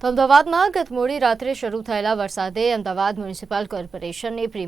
તો અમદાવાદમાં ગત મોડી રાત્રે શરૂ થયેલા વરસાદે અમદાવાદ મ્યુનિસિપલ કોર્પોરેશનની પ્રી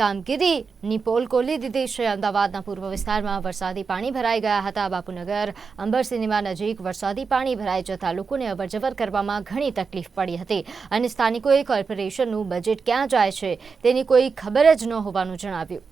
કામગીરીની પોલ ખોલી દીધી છે. અમદાવાદના પૂર્વ વિસ્તારમાં વરસાદી પાણી ભરાઈ ગયા હતા. બાપુનગર, અંબર સિનેમા નજીક વરસાદી પાણી ભરાઈ જતા લોકોને અવરજવર કરવામાં ઘણી તકલીફ પડી હતી. અને સ્થાનિકોએ કોર્પોરેશનનું બજેટ ક્યાં જાય છે તેની કોઈ ખબર જ ન હોવાનું જણાવ્યું.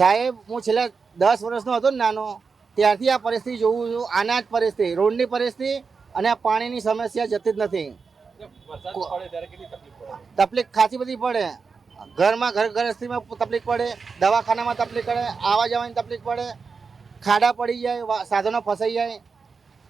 સાહેબ, હું છેલ્લા દસ વર્ષનો હતો નાનો. ત્યારથી આ પરિસ્થિતિ જોઉં છું. આના જ પરિસ્થિતિ રોડની પરિસ્થિતિ અને આ પાણીની સમસ્યા જતી જ નથી. તકલીફ ખાસી બધી પડે. ઘરમાં ઘર ગૃહસ્થીમાં તકલીફ પડે દવાખાનામાં તકલીફ પડે આવવા જવાની તકલીફ પડે ખાડા પડી જાય સાધનો ફસાઈ જાય.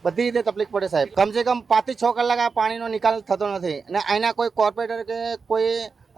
બધી રીતે તકલીફ પડે સાહેબ. કમસે કમ પાંચથી છ કલાક આ પાણીનો નિકાલ થતો નથી અને અહીંના કોઈ કોર્પોરેટર કે કોઈ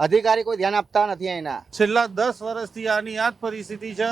અધિકારી કોઈ ધ્યાન આપતા નથી અહીંના છેલ્લા દસ વર્ષથી આની આ જ પરિસ્થિતિ છે.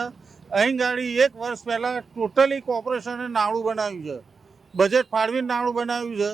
અહીં ગાડી એક વર્ષ પહેલા ટોટલી કોર્પોરેશને નાણું બનાવ્યું છે. બજેટ ફાળવીને નાણું બનાવ્યું છે.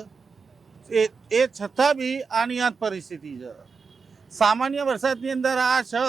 એ એ છતાં બી આની આ પરિસ્થિતિ છે. સામાન્ય વરસાદની અંદર આ છે,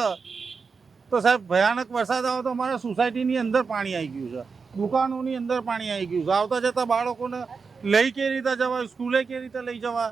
તો સાહેબ ભયાનક વરસાદ આવે તો અમારા સોસાયટીની અંદર પાણી આવી ગયું છે. દુકાનોની અંદર પાણી આવી ગયું છે. આવતા જતા બાળકોને લઈ કેવી રીતે જવાય? સ્કૂલે કેવી રીતે લઈ જવા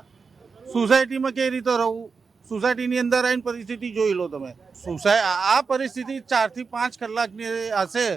સોસાયટીમાં કેવી રીતે રહવું સોસાયટીની અંદર આવીને પરિસ્થિતિ જોઈ લો તમે. સોસાય આ પરિસ્થિતિ ચારથી પાંચ કલાકની હશે.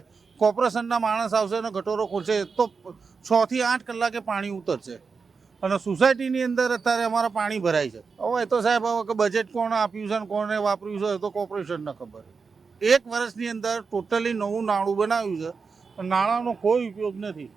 કોર્પોરેશનના માણસ આવશે અને ગટોરો ખોલશે. તો છથી આઠ કલાકે પાણી ઉતરશે. અને સોસાયટીની અંદર અત્યારે અમારા પાણી ભરાય છે. હવે તો સાહેબ, હવે કે બજેટ કોણ આપ્યું છે અને કોને વાપર્યું છે તો કોર્પોરેશનને ખબર એક વર્ષની અંદર ટોટલી નવું નાણું બનાવ્યું છે. નાણાંનો કોઈ ઉપયોગ નથી.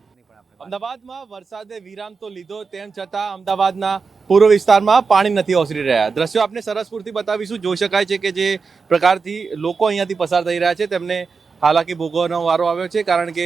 અમદાવાદમાં વરસાદે વિરામ તો લીધો તેમ છતાં અમદાવાદના પૂર્વ વિસ્તારમાં પાણી નથી ઓસરી રહ્યા. દ્રશ્યો આપણે સરસપુરથી બતાવીશું. જોઈ શકાય છે કે જે પ્રકારથી લોકો અહીંયાથી પસાર થઈ રહ્યા છે. તેમને હાલાકી ભોગવવાનો વારો આવ્યો છે, કારણ કે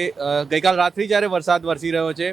ગઈકાલ રાત્રિ જ્યારે વરસાદ વરસી રહ્યો છે,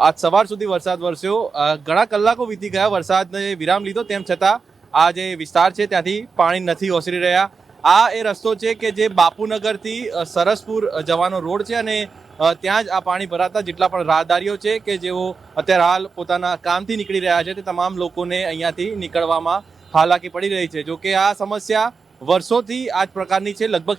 આજ સવાર સુધી વરસાદ વરસ્યો. ઘણા કલાકો વીતી ગયા વરસાદને વિરામ લીધો, તેમ છતાં આ જે વિસ્તાર છે ત્યાંથી પાણી નથી ઓસરી રહ્યા. આ એ રસ્તો છે કે જે બાપુનગરથી સરસપુર જવાનો રોડ છે અને ત્યાં જ આ પાણી ભરાતા જેટલા પણ રાહદારીઓ છે કે જેઓ અત્યારે હાલ પોતાના કામથી નીકળી રહ્યા છે તે તમામ લોકોને અહીંયાથી નીકળવામાં હાલાકી પડી રહી છે. જો કે આ સમસ્યા વર્ષોથી આ જ પ્રકારની છે. લગભગ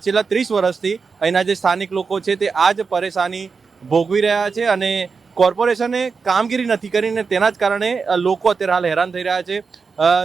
છેલ્લા ત્રીસ વર્ષથી અહીંના જે સ્થાનિક લોકો છે તે આ જ પરેશાની ભોગવી રહ્યા છે અને કોર્પોરેશને કામગીરી નથી કરીને તેના જ કારણે લોકો અત્યારે હાલ હેરાન થઈ રહ્યા છે.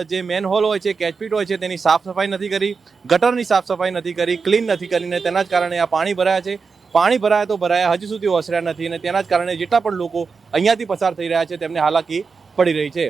જે મેન હોલ હોય છે, કેચપીટ હોય છે, તેની સાફ સફાઈ નથી કરી, ગટરની સાફ સફાઈ નથી કરી, ક્લીન નથી કરીને તેના જ કારણે આ પાણી ભરાયા છે. પાણી ભરાયા તો ભરાયા, હજી સુધી ઓસર્યા નથી અને તેના જ કારણે જેટલા પણ લોકો અહીંયાથી પસાર થઈ રહ્યા છે, તેમને હાલાકી પડી રહી છે.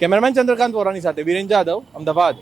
કેમેરામેન ચંદ્રકાંત વોરાની સાથે વિરેન જાદવ, અમદાવાદ.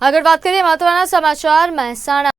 આગળ વાત કરીએ મહત્વના સમાચાર. મહેસાણા